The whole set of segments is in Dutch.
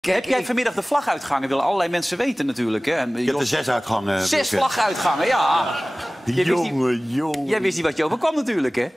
Heb jij vanmiddag de vlag uitgangen? Willen allerlei mensen weten natuurlijk. Hè? En Je hebt er zes uitgangen. Zes Wilke. vlaguitgangen, ja. Niet, Jongen, jongen. jij wist niet wat je overkwam natuurlijk, hè?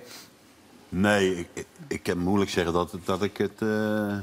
Nee, ik, ik, ik kan moeilijk zeggen dat, dat, ik het, eh,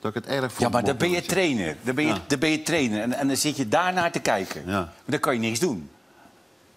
dat ik het erg vond. Ja, maar dan ben je trainer. Dan ben je, Ja. dan ben je trainer. En, en dan zit je daarnaar te kijken. Ja. Maar dan kan je niks doen.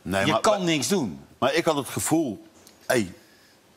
Nee, je maar, kan maar, niks doen. maar ik had het gevoel... Hey,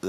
eh,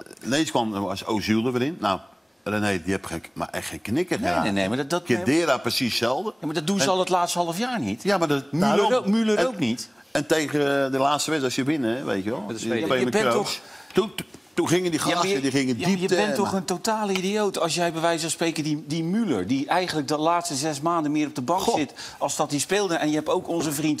ineens kwam was Ozil er weer in. Nou, René, die heeft geen, maar echt geen knikker gedaan. nee, nee, maar dat- dat- Kedera precies hetzelfde. Ja, maar dat doen ze al het laatste half jaar niet. Ja, maar dat, Müller ook- Müller En- ook niet. En tegen de laatste wedstrijd, als je winnen, weet je wel. Die Zweden. twee Je bent toch- Toen, toen gingen die Ja, gasten, je, die gingen ja, maar diepte. je bent toch een totale idioot als jij bij wijze van spreken die, die Müller... die eigenlijk de laatste zes maanden meer op de bank zit als dat hij speelde. En je hebt ook onze vriend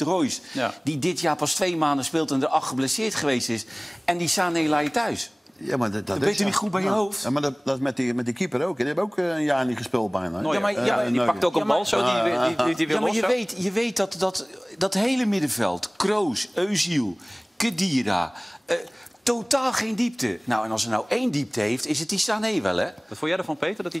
Royce, Ja. die dit jaar pas twee maanden speelt... en er acht geblesseerd geweest is. En die Sané laat je thuis. Ja, maar dat, dat weet ja. niet goed bij je Ja. hoofd? Ja, maar dat, dat is met die, met die keeper ook. Die hebben ook eh, een jaar niet gespeeld bijna. Ja, maar- Ja, ja, die pakt ook een bal zo, die, die, die, die, die weer Ja, maar je weet, je weet dat, dat dat hele middenveld, Kroos, Eusiel, Kedira... eh, totaal geen diepte. Nou, en als er nou één diepte heeft, is het die Sané wel, hè? Wat vond jij ervan, Peter, dat hij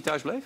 thuis bleef?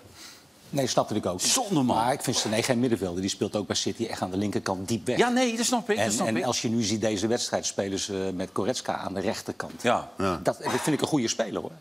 Nee, snapte ik ook. Zonde, man. Maar ik vind Sané geen middenvelder. Die speelt ook bij City echt aan de linkerkant diep weg. Ja, nee, dat snap ik. dat en, snap en ik. als je nu ziet deze wedstrijd spelen ze met Goretzka aan de rechterkant. Ja. Ja. Dat, dat vind ik een goede speler hoor.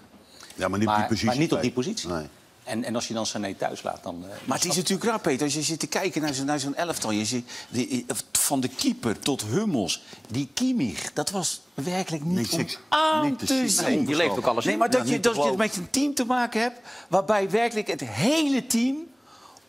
Ja, maar niet op die Maar, positie. maar niet op die positie. Nee. En, en als je dan Sané thuis laat, dan... eh, Maar het is natuurlijk raar, Peter, als je zit te kijken naar zo'n elftal. Je ziet, die, van de keeper tot Hummels, die Kimmich, dat was werkelijk niet Niks, om niks. aan Niet te te zien. Nee, Je leeft ook alles Nee, in. maar dat, Ja, je, dat je met een team te maken hebt... waarbij werkelijk het hele team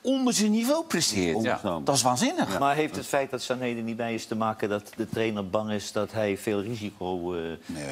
onder zijn niveau presteert. Dat is waanzinnig. Maar heeft het feit dat Sané er niet bij is te maken dat de trainer bang is dat hij veel risico eh,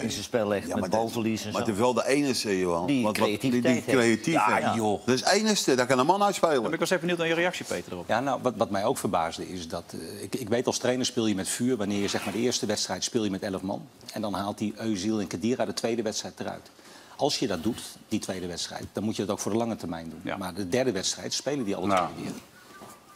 in zijn spel legt Ja, met maar balverlies en Maar zo? het is wel de enige, Johan. Die Want wat- creativiteit Die, heeft. creatief Ja, joh. Dat is het enige, daar kan een man uitspelen. Ik was even benieuwd naar je reactie, Peter, erop. Ja, nou, wat, wat mij ook verbaasde is dat... eh, ik, ik weet als trainer speel je met vuur. Wanneer je zeg maar de eerste wedstrijd speel je met 11 man. En dan haalt hij Eusiel en Kedira de tweede wedstrijd eruit. Als je dat doet, die tweede wedstrijd, dan moet je dat ook voor de lange termijn doen. Ja. Maar de derde wedstrijd spelen die alle Nou. twee weer.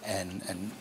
En, en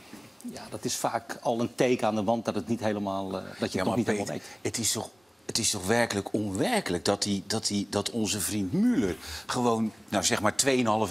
ja, dat is vaak al een teken aan de wand dat, het niet helemaal, eh, dat je Ja, het nog niet helemaal Peter, weet. het is toch... Het is toch werkelijk onwerkelijk dat, die, dat, die, dat onze vriend Müller gewoon, nou zeg maar,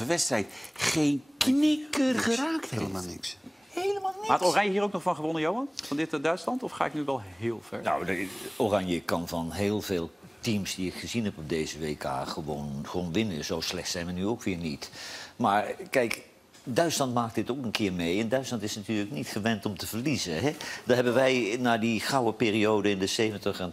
2,5 wedstrijd geen knikker geraakt heeft. Helemaal niks. Helemaal niks. Maar had Oranje hier ook nog van gewonnen, Johan? Van dit eh, Duitsland? Of ga ik nu wel heel ver? Nou, Oranje kan van heel veel teams die ik gezien heb op deze WK gewoon, gewoon winnen. Zo slecht zijn we nu ook weer niet. Maar kijk, Duitsland maakt dit ook een keer mee. En Duitsland is natuurlijk niet gewend om te verliezen. Hè? Daar hebben wij na die gouden periode in de 70 en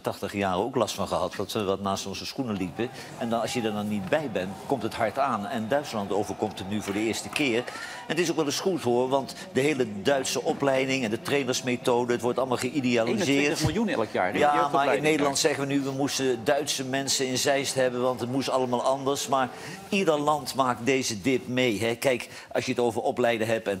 80 jaren ook last van gehad. Dat we wat naast onze schoenen liepen. En dan, als je er dan niet bij bent, komt het hard aan. En Duitsland overkomt het nu voor de eerste keer. En het is ook wel eens goed hoor, want de hele Duitse opleiding en de trainersmethode, het wordt allemaal geïdealiseerd. 21 miljoen elk jaar. hè, Ja, maar in. Nederland zeggen we nu... we moesten Duitse mensen in Zeist hebben, want het moest allemaal anders. Maar ieder land maakt deze dip mee. Hè. Kijk, als je het over opleiden hebt en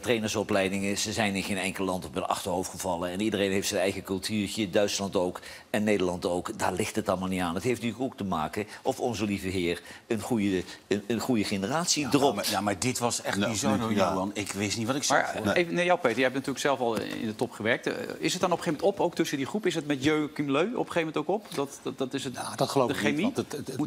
trainersopleidingen... ze zijn in geen enkel land op hun achterhoofd gevallen. En iedereen heeft zijn eigen cultuurtje, Duitsland ook en Nederland ook. Daar ligt het allemaal niet aan. Het heeft natuurlijk ook te maken of onze lieve heer... een goede, een, een goede generatie Ja, dropt. maar, ja, maar dit was echt niet- ja. Johan. Ik wist niet wat ik zag. Maar hoor. eh, even naar jou, Peter. Jij hebt natuurlijk zelf al in de top gewerkt. Eh, Is het dan op een gegeven moment op, ook tussen die groep? Is het met Joachim Leu op een gegeven moment ook op? Dat, dat, dat is het, Nou, dat geloof de ik chemie? niet, want het, het,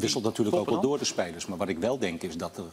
wisselt natuurlijk ook wel door de spelers. Maar wat ik wel denk is dat er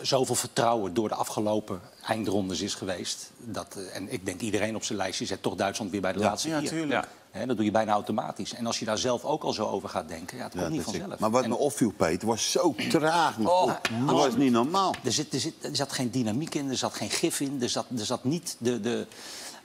zoveel vertrouwen door de afgelopen eindrondes is geweest. Dat, eh, en ik denk iedereen op zijn lijstje zet toch Duitsland weer bij de laatste ja, tuurlijk. Hè, dat doe je bijna automatisch. En als je daar zelf ook al zo over gaat denken, ja, het komt Ja, niet dat vanzelf. Maar wat En me opviel, Peter, was zo traag. man. Oh, dat was niet normaal. er, zit, er, zit, er zat geen dynamiek in, er zat geen gif in, er zat, er zat niet de... de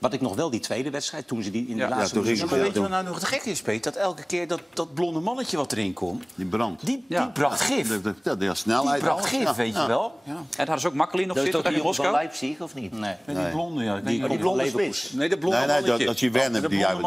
wat ik nog wel die tweede wedstrijd, toen ze die in de Ja, laatste ja, Ja, maar weet je wat nou nog het gekke is, Peter? Dat elke keer dat, dat blonde mannetje wat erin komt, Die brand. die, Ja. die bracht gif. De, de, de, de Die snelheid. bracht gif, Ja, weet je ja. wel. Ja. En daar hadden ze ook Dat is zitten, die Moskou? Leipzig, of niet? Nee. Nee, die blonde, ja. Die- niet die blonde spits. Nee, de blonde Nee, nee, dat, mannetje. dat is die Werner de die jij bedoelt.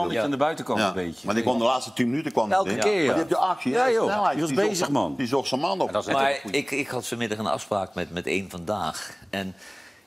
De buitenkant Ja. een beetje. Maar die kwam de laatste 10 minuten kwam Elke keer, ja. Maar die heb je actie. Ja, joh. Snelheid. Die was bezig, man. Die zocht zijn man op. Maar ik, ik had vanmiddag een afspraak met, met één vandaag. En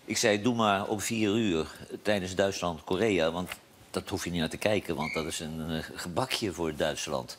ik zei, doe maar om vier uur tijdens Duitsland-Korea. Want dat hoef je niet naar te kijken, want dat is een, eh, gebakje voor Duitsland.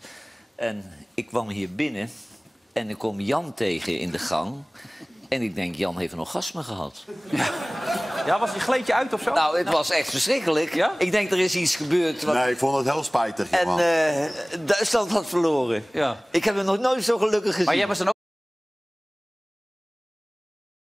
En ik kwam hier binnen en ik kom Jan tegen in de gang. En ik denk, Jan heeft een orgasme gehad. Ja, was die gleed je uit of zo? Nou, het was echt verschrikkelijk. Ja? Ik denk, er is iets gebeurd. Wat... Nee, ik vond het heel spijtig. En man. eh, Duitsland had verloren. Ja. Ik heb hem nog nooit zo gelukkig gezien. Maar jij was dan ook